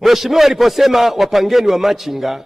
Mheshimiwa aliposema wapangeni wa machinga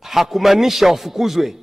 hakumaanisha wafukuzwe.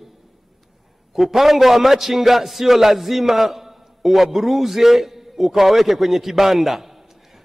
Kupangwa wa machinga sio lazima uwaburuze ukawaweke kwenye kibanda.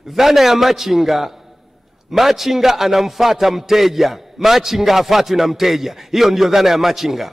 Dhana ya machinga, machinga anamfata mteja, machinga hafatwi na mteja. Hiyo ndiyo dhana ya machinga.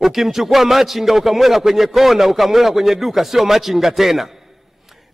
Ukimchukua machinga ukamweka kwenye kona ukamweka kwenye duka, sio machinga tena.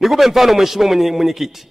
Nikupe mfano mheshimiwa mwenye mwenyekiti,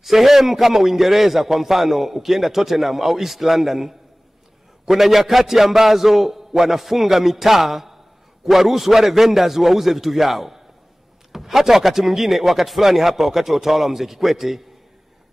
sehemu kama Uingereza kwa mfano, ukienda Tottenham au East London, kuna nyakati ambazo wanafunga mitaa kuwaruhusu wale vendors wauze vitu vyao. Hata wakati mwingine, wakati fulani hapa, wakati wa utawala wa mzee Kikwete,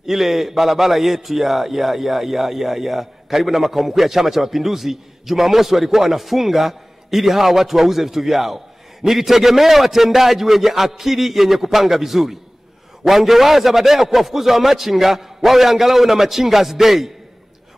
ile barabara yetu ya, ya, ya, ya, ya, ya karibu na makao makuu ya Chama cha Mapinduzi, Jumamosi walikuwa wanafunga ili hawa watu wauze vitu vyao. Nilitegemea watendaji wenye akili yenye kupanga vizuri wangewaza baadaye ya kuwafukuza wamachinga wawe angalau na machinga's day,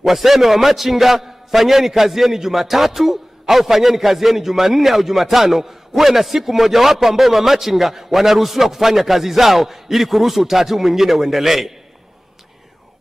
waseme wamachinga, fanyeni kazi yenu Jumatatu au fanyeni kazi yenu Jumanne au Jumatano, kuwe na siku mojawapo ambao mamachinga wanaruhusiwa kufanya kazi zao ili kuruhusu utaratibu mwingine uendelee.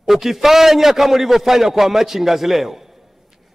Ukifanya kama ulivyofanya kwa wamachingas leo,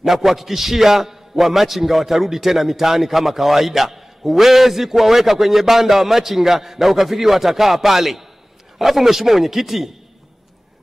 na kuhakikishia wamachinga watarudi tena mitaani kama kawaida. Huwezi kuwaweka kwenye banda wamachinga na ukafikiri watakaa pale. Alafu mheshimiwa mwenyekiti,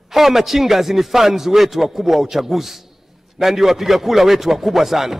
hawa machinga ni fans wetu wakubwa wa uchaguzi na ndio wapiga kula wetu wakubwa sana.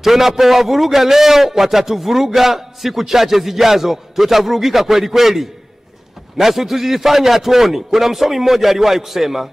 Tunapowavuruga leo, watatuvuruga siku chache zijazo, tutavurugika kweli kweli, na tuzifanya hatuoni. Kuna msomi mmoja aliwahi kusema,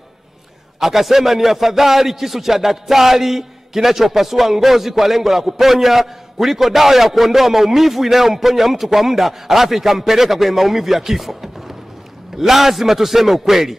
akasema ni afadhali kisu cha daktari kinachopasua ngozi kwa lengo la kuponya kuliko dawa ya kuondoa maumivu inayomponya mtu kwa muda alafu ikampeleka kwenye maumivu ya kifo. Lazima tuseme ukweli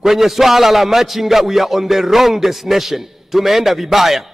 kwenye swala la machinga, we are on the wrong destination. Tumeenda vibaya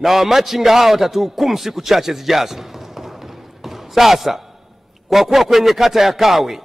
na wamachinga hawa watatuhukumu siku chache zijazo. Sasa kwa kuwa kwenye kata ya Kawe,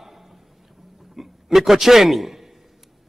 Mikocheni,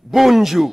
Bunju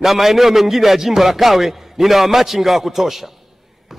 na maeneo mengine ya jimbo la Kawe nina wamachinga wa kutosha,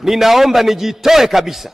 ninaomba nijitoe kabisa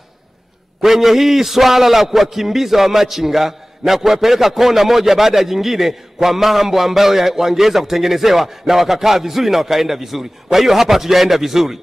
kwenye hii swala la kuwakimbiza wamachinga na kuwapeleka kona moja baada ya jingine kwa mambo ambayo wangeweza kutengenezewa na wakakaa vizuri na wakaenda vizuri. Kwa hiyo hapa hatujaenda vizuri.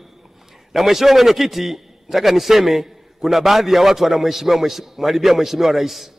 Na mheshimiwa mwenyekiti, nataka niseme kuna baadhi ya watu wanamheshimiwa mwalibia mheshimiwa rais.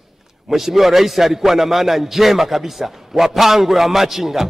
Mheshimiwa rais alikuwa na maana njema kabisa, wapangwe wa machinga.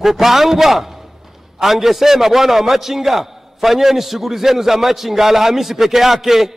Kupangwa, angesema bwana wa machinga, fanyeni shughuli zenu za machinga Alhamisi peke yake,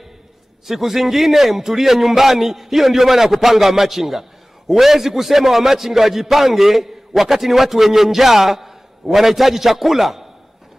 siku zingine mtulie nyumbani. Hiyo ndio maana ya kupanga wamachinga. Huwezi kusema wamachinga wajipange wakati ni watu wenye njaa, wanahitaji chakula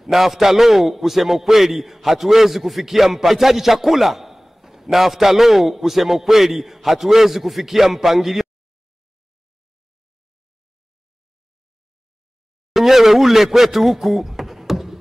na after law, kusema ukweli, hatuwezi kufikia hitaji chakula na after law, kusema ukweli, hatuwezi kufikia mpangilio wenyewe ule kwetu huku.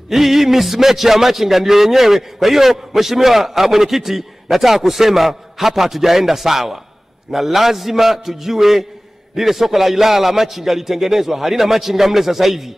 Hii mismatch ya machinga ndio yenyewe. Kwa hiyo mheshimiwa uh, mwenyekiti, nataka kusema hapa hatujaenda sawa, na lazima tujue lile soko la Ilala la machinga litengenezwa, halina machinga mle sasa hivi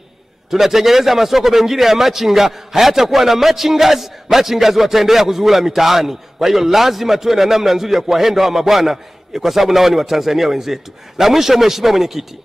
tunatengeneza masoko mengine ya machinga hayatakuwa na machingas. Machingas wataendelea kuzuhula mitaani. Kwa hiyo lazima tuwe na namna nzuri ya kuwahenda hawa mabwana, kwa sababu nao ni Watanzania wenzetu. La mwisho, mheshimiwa mwenyekiti,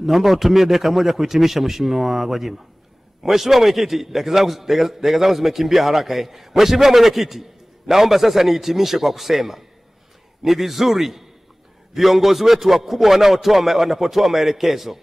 Naomba utumie dakika moja kuhitimisha, Mheshimiwa Gwajima. Mheshimiwa mwenyekiti, dakika zangu zimekimbia haraka eh. Mheshimiwa mwenyekiti, naomba sasa nihitimishe kwa kusema ni vizuri viongozi wetu wakubwa wanaotoa wanapotoa maelekezo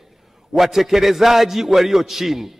watekelezaji walio chini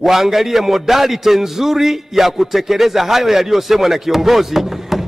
waangalie modality nzuri ya kutekeleza hayo yaliyosemwa na kiongozi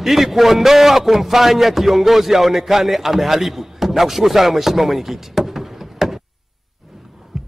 ili kuondoa kumfanya kiongozi aonekane ameharibu. Nakushukuru sana Mheshimiwa Mwenyekiti.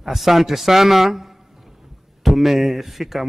Asante sana, tumefika.